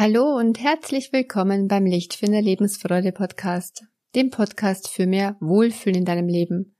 Hallo und herzlich willkommen beim Lichtfinder Lebensfreude Podcast, dem Podcast für mehr Wohlfühlen in deinem Leben.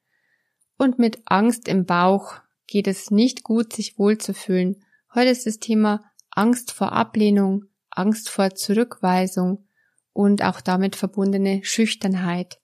Und mit Angst im Bauch geht es nicht gut, sich wohlzufühlen. Heute ist das Thema Angst vor Ablehnung, Angst vor Zurückweisung und auch damit verbundene Schüchternheit.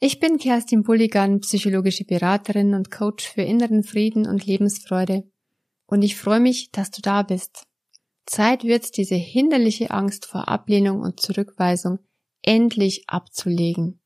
Ich bin Kerstin Bulligan, psychologische Beraterin und Coach für inneren Frieden und Lebensfreude. Und ich freue mich, dass du da bist. Zeit wird's, diese hinderliche Angst vor Ablehnung und Zurückweisung endlich abzulegen.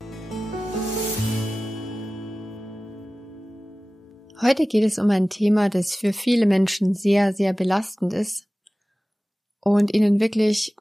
Heute geht es um ein Thema, das für viele Menschen sehr, sehr belastend ist und ihnen wirklich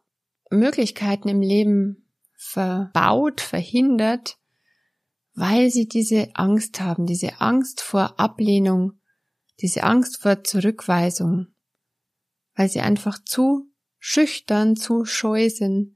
Möglichkeiten im Leben verbaut, verhindert, weil sie diese Angst haben, diese Angst vor Ablehnung, diese Angst vor Zurückweisung weil sie einfach zu schüchtern, zu scheu sind,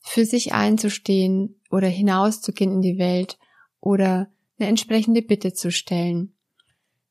für sich einzustehen oder hinauszugehen in die Welt oder eine entsprechende Bitte zu stellen.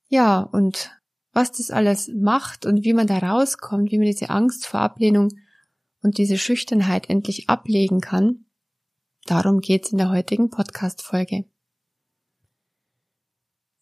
Ja, und was das alles macht und wie man da rauskommt, wie man diese Angst vor Ablehnung und diese Schüchternheit endlich ablegen kann, darum geht's in der heutigen Podcast-Folge.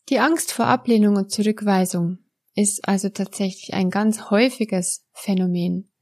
Die Angst vor Ablehnung und Zurückweisung ist also tatsächlich ein ganz häufiges Phänomen.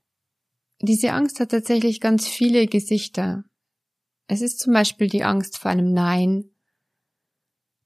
Diese Angst hat tatsächlich ganz viele Gesichter. Es ist zum Beispiel die Angst vor einem Nein,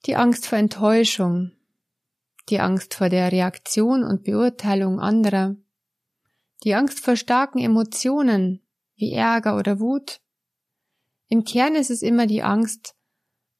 die Angst vor Enttäuschung, die Angst vor der Reaktion und Beurteilung anderer, die Angst vor starken Emotionen wie Ärger oder Wut. Im Kern ist es immer die Angst,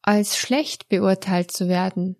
als schlecht beurteilt zu werden,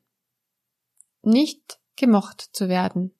nicht gemocht zu werden.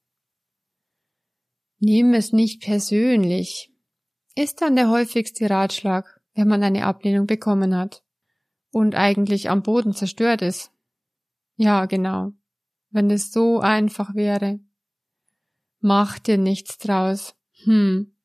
Nimm es nicht persönlich, ist dann der häufigste Ratschlag, wenn man eine Ablehnung bekommen hat und eigentlich am Boden zerstört ist. Ja, genau. Wenn es so einfach wäre. Mach dir nichts draus. Hm.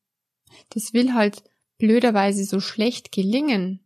Das will halt blöderweise so schlecht gelingen.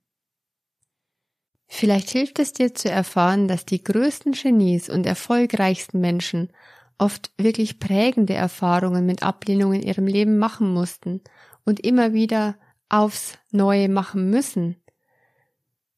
Vielleicht hilft es dir zu erfahren, dass die größten Genies und erfolgreichsten Menschen oft wirklich prägende Erfahrungen mit Ablehnung in ihrem Leben machen mussten und immer wieder aufs Neue machen müssen.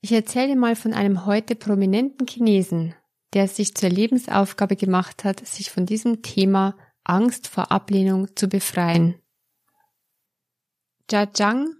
Ich erzähle mal von einem heute prominenten Chinesen, der es sich zur Lebensaufgabe gemacht hat, sich von diesem Thema Angst vor Ablehnung zu befreien. Jia Zhang,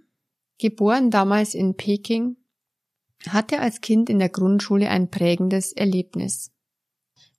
geboren damals in Peking, hatte als Kind in der Grundschule ein prägendes Erlebnis,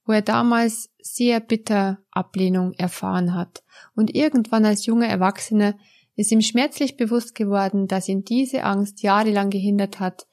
wo er damals sehr bitter Ablehnung erfahren hat. Und irgendwann als junger Erwachsener ist ihm schmerzlich bewusst geworden, dass ihn diese Angst jahrelang gehindert hat,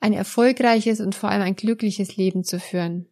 ein erfolgreiches und vor allem ein glückliches Leben zu führen,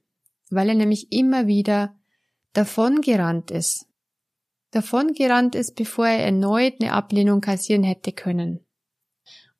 weil er nämlich immer wieder davongerannt ist. Davongerannt ist, bevor er erneut eine Ablehnung kassieren hätte können.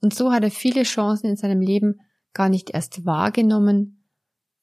Und so hat er viele Chancen in seinem Leben gar nicht erst wahrgenommen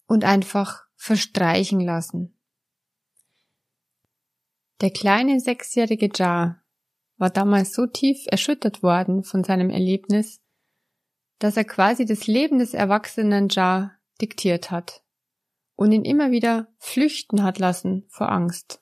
und einfach verstreichen lassen. Der kleine sechsjährige Jar war damals so tief erschüttert worden von seinem Erlebnis, dass er quasi das Leben des erwachsenen Jar diktiert hat und ihn immer wieder flüchten hat lassen vor Angst.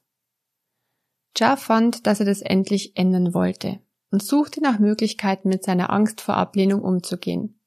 Jar fand, dass er das endlich ändern wollte und suchte nach Möglichkeiten, mit seiner Angst vor Ablehnung umzugehen.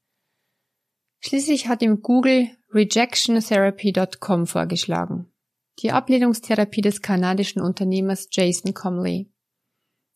Schließlich hat ihm Google rejectiontherapy.com vorgeschlagen, die Ablehnungstherapie des kanadischen Unternehmers Jason Comley.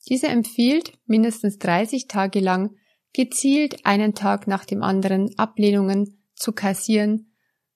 Dieser empfiehlt, mindestens 30 Tage lang gezielt einen Tag nach dem anderen Ablehnungen zu kassieren,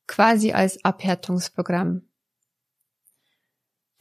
quasi als Abhärtungsprogramm.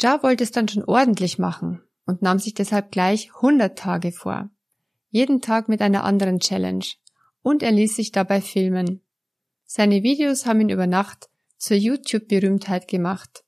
Ja wollte es dann schon ordentlich machen und nahm sich deshalb gleich 100 Tage vor. Jeden Tag mit einer anderen Challenge. Und er ließ sich dabei filmen. Seine Videos haben ihn über Nacht zur YouTube-Berühmtheit gemacht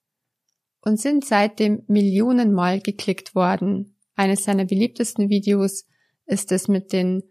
und sind seitdem Millionenmal geklickt worden. Eines seiner beliebtesten Videos ist es mit den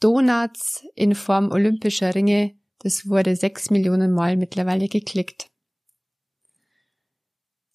Donuts in Form olympischer Ringe. Das wurde sechs Millionen Mal mittlerweile geklickt.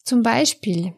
Zum Beispiel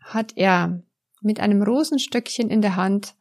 hat er mit einem Rosenstöckchen in der Hand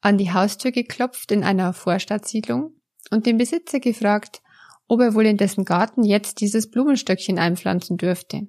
an die Haustür geklopft in einer Vorstadtsiedlung und den Besitzer gefragt, ob er wohl in dessen Garten jetzt dieses Blumenstöckchen einpflanzen dürfte.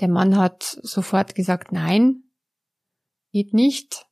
Der Mann hat sofort gesagt, nein, geht nicht.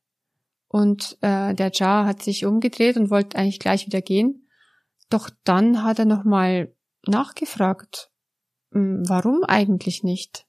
und äh, der Jar hat sich umgedreht und wollte eigentlich gleich wieder gehen. Doch dann hat er nochmal nachgefragt, hm, warum eigentlich nicht?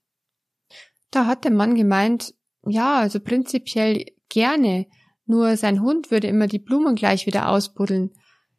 Da hat der Mann gemeint, ja, also prinzipiell gerne, nur sein Hund würde immer die Blumen gleich wieder ausbuddeln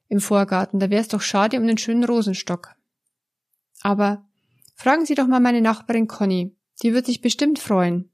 im Vorgarten, da wäre es doch schade um den schönen Rosenstock. Aber fragen Sie doch mal meine Nachbarin Conny, die wird sich bestimmt freuen.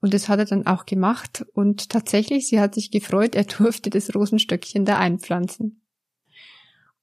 Und das hat er dann auch gemacht und tatsächlich, sie hat sich gefreut, er durfte das Rosenstöckchen da einpflanzen.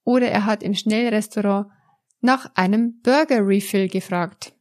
Oder er hat im Schnellrestaurant nach einem Burger Refill gefragt.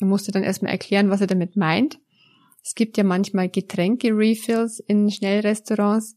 Er musste dann erstmal erklären, was er damit meint. Es gibt ja manchmal Getränke-Refills in Schnellrestaurants.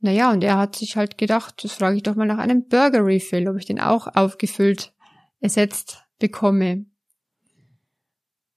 Naja, und er hat sich halt gedacht, das frage ich doch mal nach einem Burger Refill, ob ich den auch aufgefüllt ersetzt bekomme.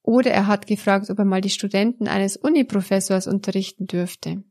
Oder er hat gefragt, ob er mal die Studenten eines Uniprofessors unterrichten dürfte.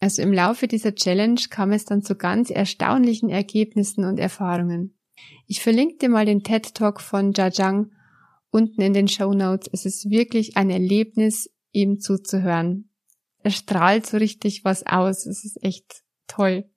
Also im Laufe dieser Challenge kam es dann zu ganz erstaunlichen Ergebnissen und Erfahrungen. Ich verlinke dir mal den TED Talk von Jajang unten in den Show Notes. Es ist wirklich ein Erlebnis, ihm zuzuhören. Er strahlt so richtig was aus. Es ist echt toll.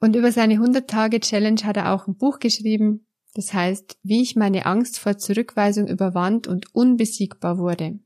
Und über seine 100 Tage Challenge hat er auch ein Buch geschrieben. Das heißt, wie ich meine Angst vor Zurückweisung überwand und unbesiegbar wurde.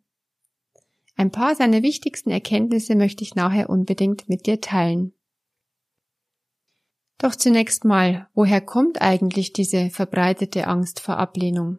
Ein paar seiner wichtigsten Erkenntnisse möchte ich nachher unbedingt mit dir teilen. Doch zunächst mal, woher kommt eigentlich diese verbreitete Angst vor Ablehnung?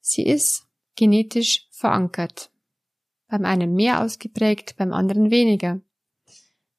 Sie ist genetisch verankert. Beim einen mehr ausgeprägt, beim anderen weniger.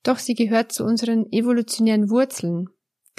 Doch sie gehört zu unseren evolutionären Wurzeln,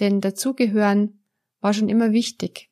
denn dazugehören war schon immer wichtig.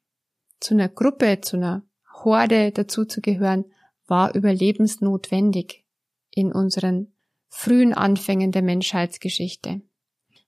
Zu einer Gruppe, zu einer Horde dazuzugehören, war überlebensnotwendig in unseren frühen Anfängen der Menschheitsgeschichte.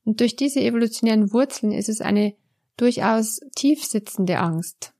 Und durch diese evolutionären Wurzeln ist es eine durchaus tief sitzende Angst.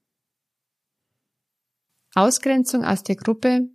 Ausgrenzung aus der Gruppe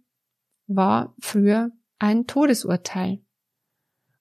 war früher ein Todesurteil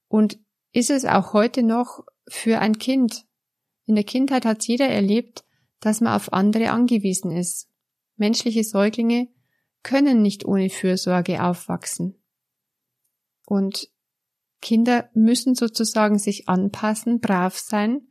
und ist es auch heute noch für ein Kind. In der Kindheit hat jeder erlebt, dass man auf andere angewiesen ist. Menschliche Säuglinge können nicht ohne Fürsorge aufwachsen. Und Kinder müssen sozusagen sich anpassen, brav sein,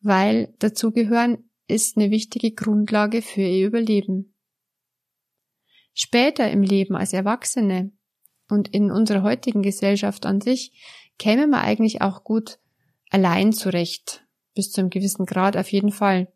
weil dazugehören ist eine wichtige Grundlage für ihr Überleben. Später im Leben als Erwachsene und in unserer heutigen Gesellschaft an sich käme man eigentlich auch gut allein zurecht, bis zu einem gewissen Grad auf jeden Fall.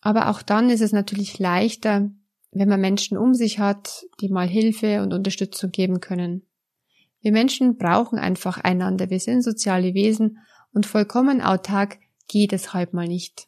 Aber auch dann ist es natürlich leichter, wenn man Menschen um sich hat, die mal Hilfe und Unterstützung geben können. Wir Menschen brauchen einfach einander. Wir sind soziale Wesen und vollkommen autark geht es halt mal nicht.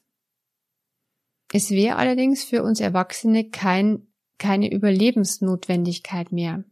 Es wäre allerdings für uns Erwachsene kein, keine Überlebensnotwendigkeit mehr.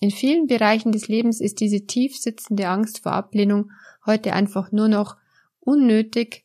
In vielen Bereichen des Lebens ist diese tief sitzende Angst vor Ablehnung heute einfach nur noch unnötig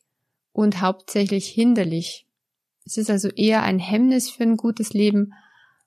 und hauptsächlich hinderlich. Es ist also eher ein Hemmnis für ein gutes Leben,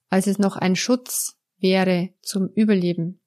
als es noch ein Schutz wäre zum Überleben.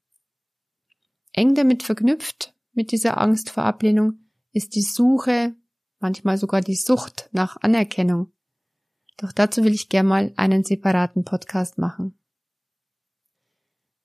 Eng damit verknüpft mit dieser Angst vor Ablehnung ist die Suche, manchmal sogar die Sucht nach Anerkennung. Doch dazu will ich gern mal einen separaten Podcast machen.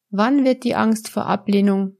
Wann wird die Angst vor Ablehnung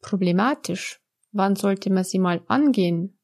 problematisch? Wann sollte man sie mal angehen?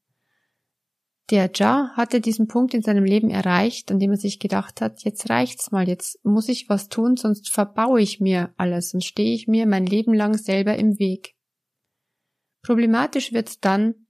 Der Ja hatte diesen Punkt in seinem Leben erreicht, an dem er sich gedacht hat, jetzt reicht's mal, jetzt muss ich was tun, sonst verbaue ich mir alles und stehe ich mir mein Leben lang selber im Weg. Problematisch wird's dann,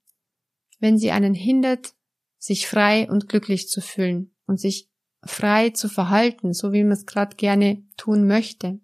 wenn sie einen hindert, sich frei und glücklich zu fühlen und sich frei zu verhalten, so wie man es gerade gerne tun möchte.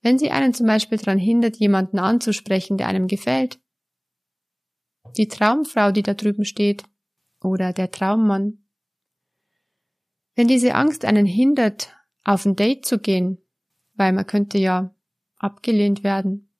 Wenn sie einen zum Beispiel daran hindert, jemanden anzusprechen, der einem gefällt, die Traumfrau, die da drüben steht, oder der Traummann. Wenn diese Angst einen hindert, auf ein Date zu gehen, weil man könnte ja abgelehnt werden,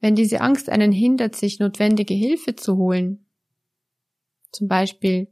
wenn diese Angst einen hindert, sich notwendige Hilfe zu holen, zum Beispiel,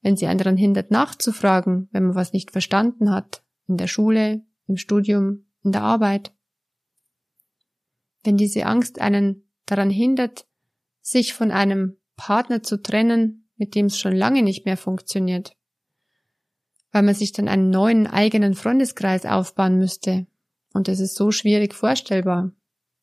wenn sie einen daran hindert, nachzufragen, wenn man was nicht verstanden hat, in der Schule, im Studium, in der Arbeit, wenn diese Angst einen daran hindert, sich von einem Partner zu trennen, mit dem es schon lange nicht mehr funktioniert, weil man sich dann einen neuen eigenen Freundeskreis aufbauen müsste Und es ist so schwierig vorstellbar.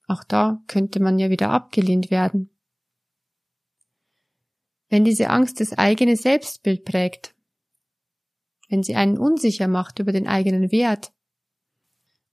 Auch da könnte man ja wieder abgelehnt werden. Wenn diese Angst das eigene Selbstbild prägt, wenn sie einen unsicher macht über den eigenen Wert,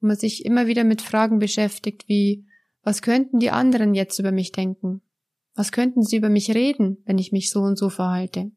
und man sich immer wieder mit Fragen beschäftigt wie, was könnten die anderen jetzt über mich denken? Was könnten sie über mich reden, wenn ich mich so und so verhalte?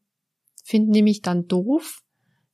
Finden die mich dann doof?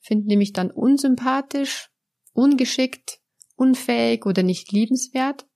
Finden die mich dann unsympathisch, ungeschickt, unfähig oder nicht liebenswert?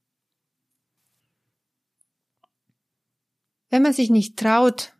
Wenn man sich nicht traut,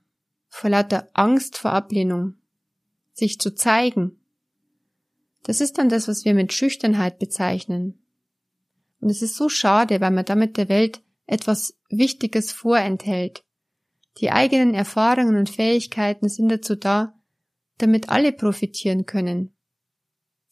vor lauter Angst vor Ablehnung, sich zu zeigen, das ist dann das, was wir mit Schüchternheit bezeichnen. Und es ist so schade, weil man damit der Welt etwas Wichtiges vorenthält. Die eigenen Erfahrungen und Fähigkeiten sind dazu da, damit alle profitieren können.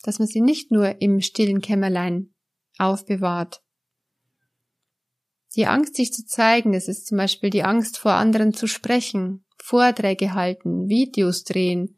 Dass man sie nicht nur im stillen Kämmerlein aufbewahrt. Die Angst, sich zu zeigen, das ist zum Beispiel die Angst vor anderen zu sprechen, Vorträge halten, Videos drehen,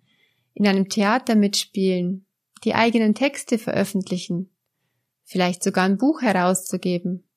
in einem Theater mitspielen, die eigenen Texte veröffentlichen, vielleicht sogar ein Buch herauszugeben,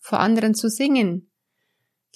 vor anderen zu singen.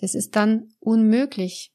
Das ist dann unmöglich.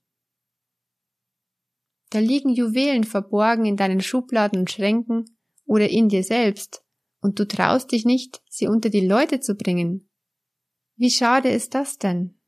Da liegen Juwelen verborgen in deinen Schubladen und Schränken oder in dir selbst, und du traust dich nicht, sie unter die Leute zu bringen. Wie schade ist das denn?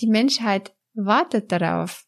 Die Menschheit wartet darauf.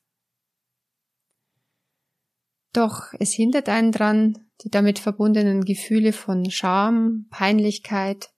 Doch es hindert einen dran, die damit verbundenen Gefühle von Scham, Peinlichkeit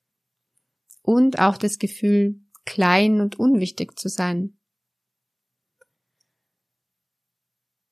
und auch das Gefühl, klein und unwichtig zu sein.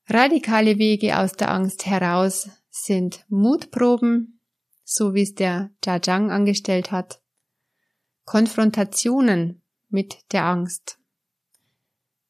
Radikale Wege aus der Angst heraus sind Mutproben, so wie es der Jajang angestellt hat, Konfrontationen mit der Angst.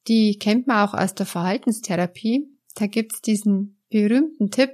Die kennt man auch aus der Verhaltenstherapie. Da gibt's diesen berühmten Tipp,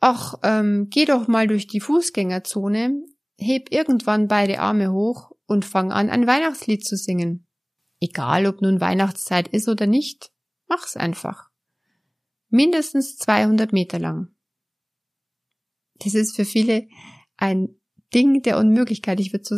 ach, ähm, geh doch mal durch die Fußgängerzone, heb irgendwann beide Arme hoch und fang an, ein Weihnachtslied zu singen. Egal, ob nun Weihnachtszeit ist oder nicht, mach's einfach. Mindestens 200 Meter lang. Das ist für viele ein Ding der Unmöglichkeit. Ich würde so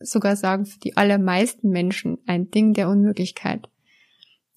sogar sagen, für die allermeisten Menschen ein Ding der Unmöglichkeit.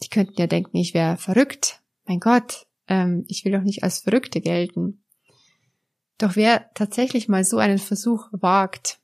Die könnten ja denken, ich wäre verrückt. Mein Gott, ähm, ich will doch nicht als Verrückte gelten. Doch wer tatsächlich mal so einen Versuch wagt,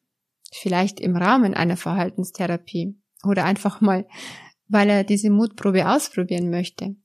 vielleicht im Rahmen einer Verhaltenstherapie oder einfach mal, weil er diese Mutprobe ausprobieren möchte,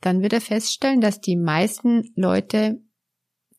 dann wird er feststellen, dass die meisten Leute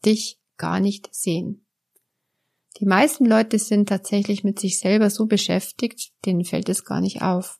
dich gar nicht sehen. Die meisten Leute sind tatsächlich mit sich selber so beschäftigt, denen fällt es gar nicht auf.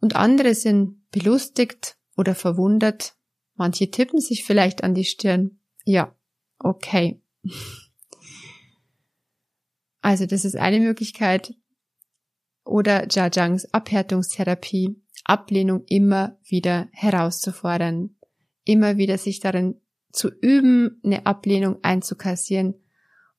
Und andere sind belustigt oder verwundert, Manche tippen sich vielleicht an die Stirn. Ja, okay. Also das ist eine Möglichkeit. Oder Jajangs Abhärtungstherapie, Ablehnung immer wieder herauszufordern, immer wieder sich darin zu üben, eine Ablehnung einzukassieren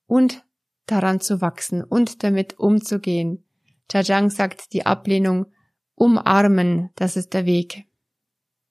und daran zu wachsen und damit umzugehen. Jajang sagt, die Ablehnung umarmen, das ist der Weg,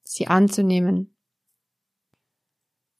sie anzunehmen,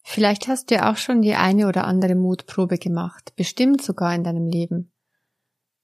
Vielleicht hast du ja auch schon die eine oder andere Mutprobe gemacht, bestimmt sogar in deinem Leben.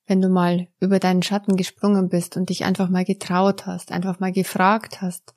Wenn du mal über deinen Schatten gesprungen bist und dich einfach mal getraut hast, einfach mal gefragt hast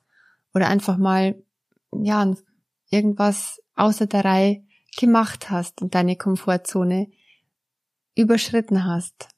oder einfach mal, ja, irgendwas außer der Reihe gemacht hast und deine Komfortzone überschritten hast.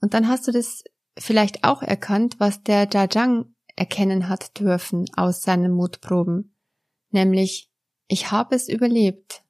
Und dann hast du das vielleicht auch erkannt, was der Jajang erkennen hat dürfen aus seinen Mutproben, nämlich ich habe es überlebt.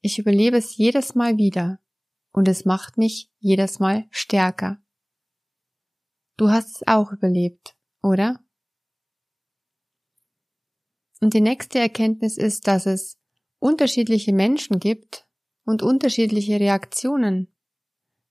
Ich überlebe es jedes Mal wieder und es macht mich jedes Mal stärker. Du hast es auch überlebt, oder? Und die nächste Erkenntnis ist, dass es unterschiedliche Menschen gibt und unterschiedliche Reaktionen,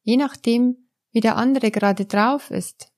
je nachdem, wie der andere gerade drauf ist,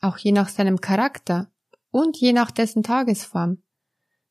auch je nach seinem Charakter und je nach dessen Tagesform,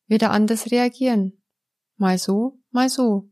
wird er anders reagieren mal so, mal so.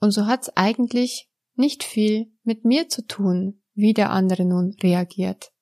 Und so hat's eigentlich nicht viel mit mir zu tun, wie der andere nun reagiert.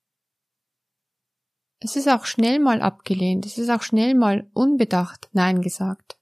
Es ist auch schnell mal abgelehnt, es ist auch schnell mal unbedacht Nein gesagt.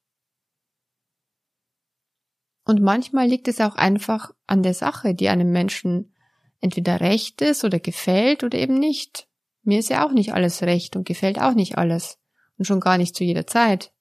Und manchmal liegt es auch einfach an der Sache, die einem Menschen entweder recht ist oder gefällt oder eben nicht. Mir ist ja auch nicht alles recht und gefällt auch nicht alles. Und schon gar nicht zu jeder Zeit.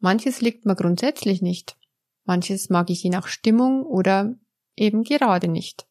Manches liegt mir grundsätzlich nicht. Manches mag ich je nach Stimmung oder eben gerade nicht.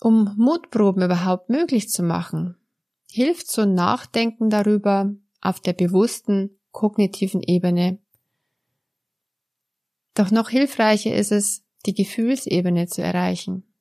Um Mutproben überhaupt möglich zu machen, hilft so ein Nachdenken darüber auf der bewussten kognitiven Ebene. Doch noch hilfreicher ist es, die Gefühlsebene zu erreichen.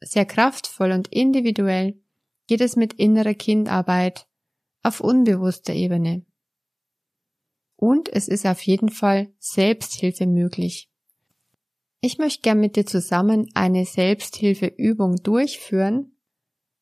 Sehr kraftvoll und individuell geht es mit innerer Kindarbeit auf unbewusster Ebene. Und es ist auf jeden Fall Selbsthilfe möglich. Ich möchte gern mit dir zusammen eine Selbsthilfeübung durchführen,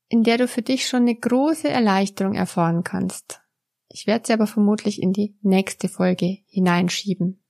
in der du für dich schon eine große Erleichterung erfahren kannst. Ich werde sie aber vermutlich in die nächste Folge hineinschieben.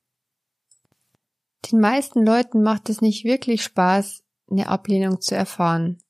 Den meisten Leuten macht es nicht wirklich Spaß, eine Ablehnung zu erfahren.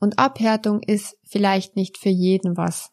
Und Abhärtung ist vielleicht nicht für jeden was.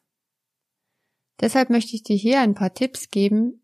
Deshalb möchte ich dir hier ein paar Tipps geben,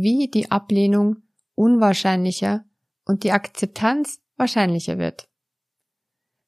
wie die Ablehnung unwahrscheinlicher und die Akzeptanz wahrscheinlicher wird.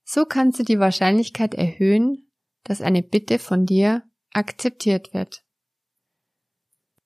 So kannst du die Wahrscheinlichkeit erhöhen, dass eine Bitte von dir akzeptiert wird.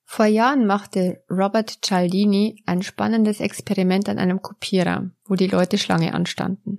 Vor Jahren machte Robert Cialdini ein spannendes Experiment an einem Kopierer, wo die Leute Schlange anstanden.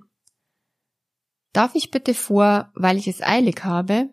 Darf ich bitte vor, weil ich es eilig habe?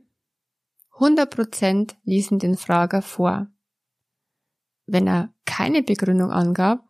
100% ließen den Frager vor. Wenn er keine Begründung angab,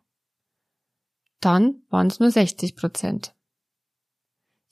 dann waren es nur 60%.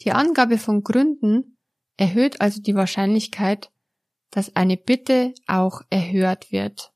Die Angabe von Gründen erhöht also die Wahrscheinlichkeit, dass eine Bitte auch erhört wird.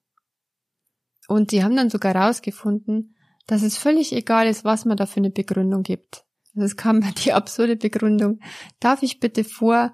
Und sie haben dann sogar herausgefunden, dass es völlig egal ist, was man da für eine Begründung gibt. Also es kam die absurde Begründung, darf ich bitte vor,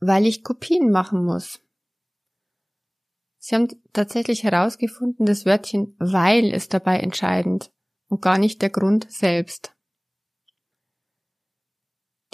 weil ich Kopien machen muss. Sie haben tatsächlich herausgefunden, das Wörtchen weil ist dabei entscheidend und gar nicht der Grund selbst.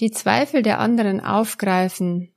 Die Zweifel der anderen aufgreifen,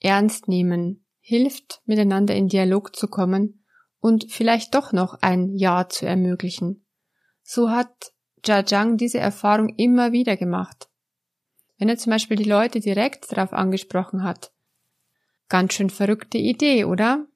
ernst nehmen, hilft, miteinander in Dialog zu kommen und vielleicht doch noch ein Ja zu ermöglichen. So hat Zhang diese Erfahrung immer wieder gemacht. Wenn er zum Beispiel die Leute direkt darauf angesprochen hat. Ganz schön verrückte Idee, oder?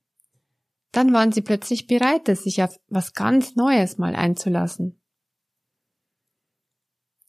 Dann waren sie plötzlich bereit, sich auf was ganz Neues mal einzulassen.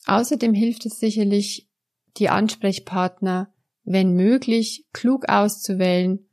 Außerdem hilft es sicherlich, die Ansprechpartner, wenn möglich, klug auszuwählen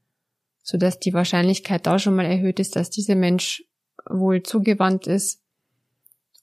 sodass die Wahrscheinlichkeit da schon mal erhöht ist, dass dieser Mensch wohl zugewandt ist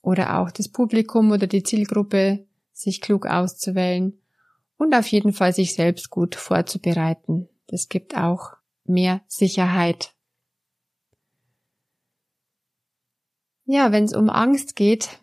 oder auch das Publikum oder die Zielgruppe sich klug auszuwählen und auf jeden Fall sich selbst gut vorzubereiten. Das gibt auch mehr Sicherheit. Ja, wenn es um Angst geht,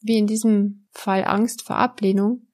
wie in diesem Fall Angst vor Ablehnung,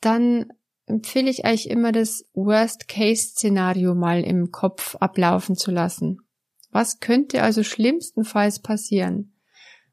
dann empfehle ich eigentlich immer das Worst-Case-Szenario mal im Kopf ablaufen zu lassen. Was könnte also schlimmstenfalls passieren?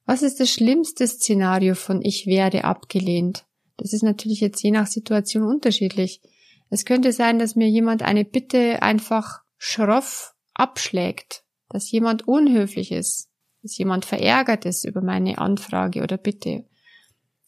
Was ist das schlimmste Szenario von ich werde abgelehnt? Das ist natürlich jetzt je nach Situation unterschiedlich. Es könnte sein, dass mir jemand eine Bitte einfach schroff abschlägt, dass jemand unhöflich ist, dass jemand verärgert ist über meine Anfrage oder Bitte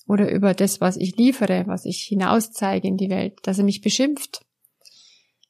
oder über das, was ich liefere, was ich hinauszeige in die Welt, dass er mich beschimpft.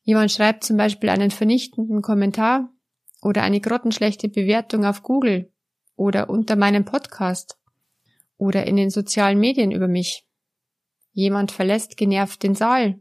Jemand schreibt zum Beispiel einen vernichtenden Kommentar oder eine grottenschlechte Bewertung auf Google oder unter meinem Podcast oder in den sozialen Medien über mich. Jemand verlässt genervt den Saal.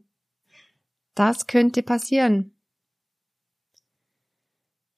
Das könnte passieren.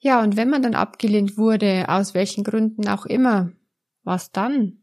Ja, und wenn man dann abgelehnt wurde, aus welchen Gründen auch immer, was dann?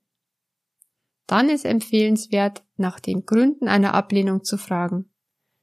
dann ist empfehlenswert, nach den Gründen einer Ablehnung zu fragen.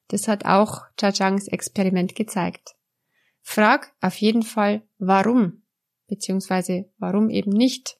Das hat auch Chachangs Experiment gezeigt. Frag auf jeden Fall, warum, beziehungsweise warum eben nicht.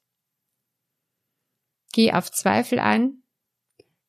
Geh auf Zweifel ein,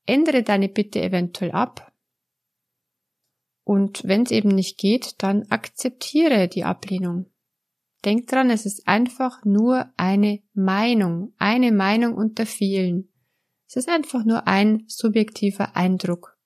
ändere deine Bitte eventuell ab und wenn es eben nicht geht, dann akzeptiere die Ablehnung. Denk dran, es ist einfach nur eine Meinung, eine Meinung unter vielen. Es ist einfach nur ein subjektiver Eindruck.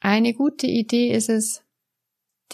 Eine gute Idee ist es,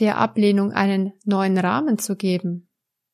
der Ablehnung einen neuen Rahmen zu geben,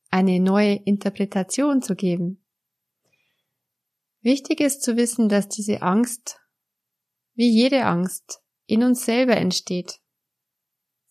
eine neue Interpretation zu geben. Wichtig ist zu wissen, dass diese Angst, wie jede Angst, in uns selber entsteht.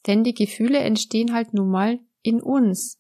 Denn die Gefühle entstehen halt nun mal in uns.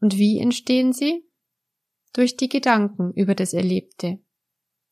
Und wie entstehen sie? Durch die Gedanken über das Erlebte,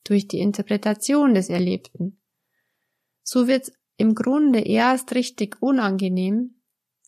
durch die Interpretation des Erlebten. So wird im Grunde erst richtig unangenehm,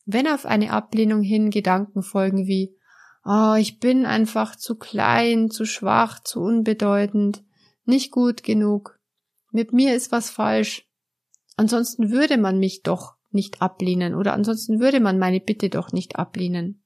wenn auf eine Ablehnung hin Gedanken folgen wie oh, ich bin einfach zu klein, zu schwach, zu unbedeutend, nicht gut genug, mit mir ist was falsch, ansonsten würde man mich doch nicht ablehnen oder ansonsten würde man meine Bitte doch nicht ablehnen.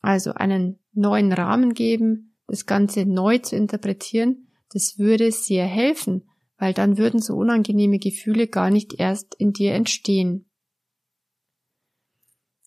Also einen neuen Rahmen geben, das Ganze neu zu interpretieren, das würde sehr helfen, weil dann würden so unangenehme Gefühle gar nicht erst in dir entstehen.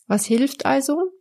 Was hilft also?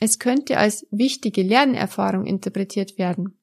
Es könnte als wichtige Lernerfahrung interpretiert werden.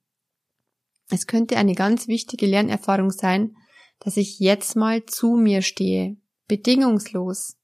Es könnte eine ganz wichtige Lernerfahrung sein, dass ich jetzt mal zu mir stehe, bedingungslos,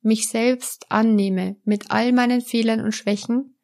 mich selbst annehme mit all meinen Fehlern und Schwächen,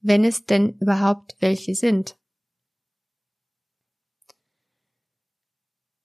wenn es denn überhaupt welche sind.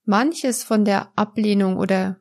Manches von der Ablehnung oder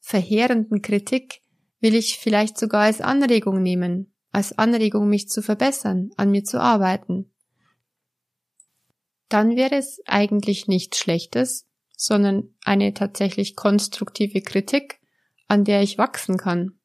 verheerenden Kritik will ich vielleicht sogar als Anregung nehmen, als Anregung, mich zu verbessern, an mir zu arbeiten. Dann wäre es eigentlich nichts Schlechtes, sondern eine tatsächlich konstruktive Kritik, an der ich wachsen kann.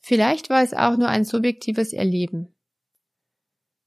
Vielleicht war es auch nur ein subjektives Erleben.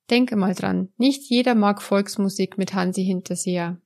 Denke mal dran, nicht jeder mag Volksmusik mit Hansi Hinterseher.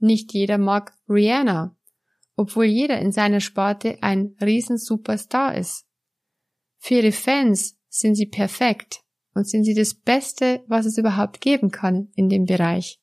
Nicht jeder mag Rihanna, obwohl jeder in seiner Sparte ein Riesensuperstar ist. Für ihre Fans sind sie perfekt und sind sie das Beste, was es überhaupt geben kann in dem Bereich.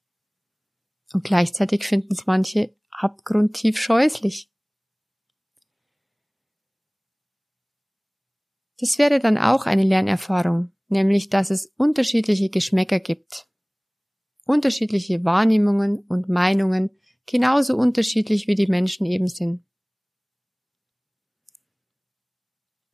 Und gleichzeitig finden es manche abgrundtief scheußlich. Das wäre dann auch eine Lernerfahrung, nämlich dass es unterschiedliche Geschmäcker gibt. Unterschiedliche Wahrnehmungen und Meinungen, genauso unterschiedlich wie die Menschen eben sind.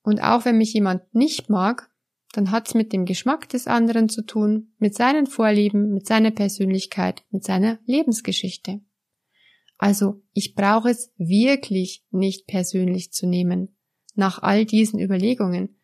Und auch wenn mich jemand nicht mag, dann hat's mit dem Geschmack des anderen zu tun, mit seinen Vorlieben, mit seiner Persönlichkeit, mit seiner Lebensgeschichte. Also ich brauche es wirklich nicht persönlich zu nehmen. Nach all diesen Überlegungen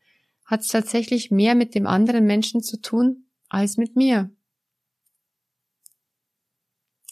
hat es tatsächlich mehr mit dem anderen Menschen zu tun als mit mir.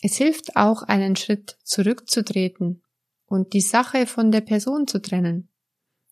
Es hilft auch, einen Schritt zurückzutreten und die Sache von der Person zu trennen.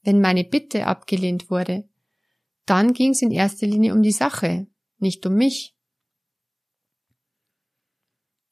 Wenn meine Bitte abgelehnt wurde, dann ging es in erster Linie um die Sache, nicht um mich.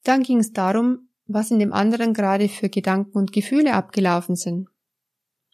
Dann ging es darum, was in dem anderen gerade für Gedanken und Gefühle abgelaufen sind.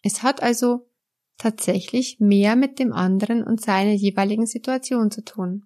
Es hat also tatsächlich mehr mit dem anderen und seiner jeweiligen Situation zu tun.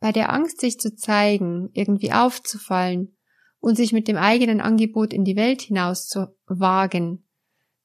Bei der Angst, sich zu zeigen, irgendwie aufzufallen und sich mit dem eigenen Angebot in die Welt hinaus zu wagen,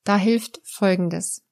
da hilft Folgendes.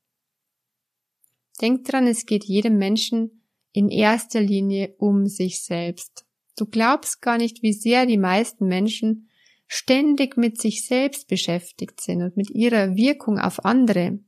Denkt dran, es geht jedem Menschen in erster Linie um sich selbst. Du glaubst gar nicht, wie sehr die meisten Menschen ständig mit sich selbst beschäftigt sind und mit ihrer Wirkung auf andere,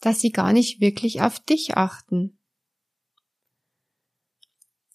dass sie gar nicht wirklich auf dich achten.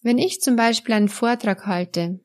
Wenn ich zum Beispiel einen Vortrag halte,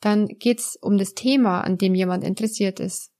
dann geht's um das Thema, an dem jemand interessiert ist.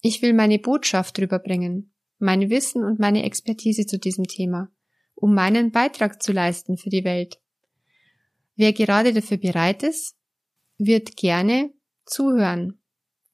Ich will meine Botschaft rüberbringen, mein Wissen und meine Expertise zu diesem Thema, um meinen Beitrag zu leisten für die Welt. Wer gerade dafür bereit ist, wird gerne zuhören.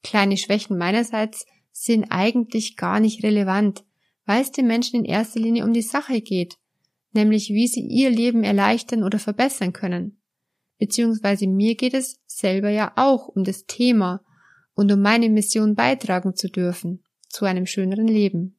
Kleine Schwächen meinerseits sind eigentlich gar nicht relevant, weil es den Menschen in erster Linie um die Sache geht, nämlich wie sie ihr Leben erleichtern oder verbessern können. Beziehungsweise mir geht es selber ja auch um das Thema und um meine Mission beitragen zu dürfen zu einem schöneren Leben.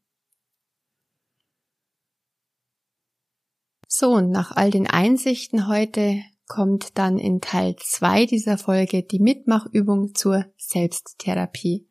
So, und nach all den Einsichten heute kommt dann in Teil 2 dieser Folge die Mitmachübung zur Selbsttherapie,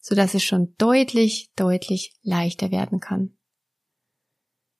so dass es schon deutlich, deutlich leichter werden kann.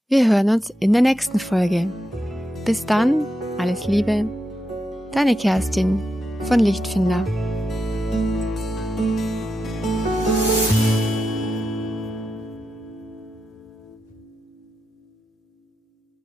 Wir hören uns in der nächsten Folge. Bis dann, alles Liebe, deine Kerstin von Lichtfinder.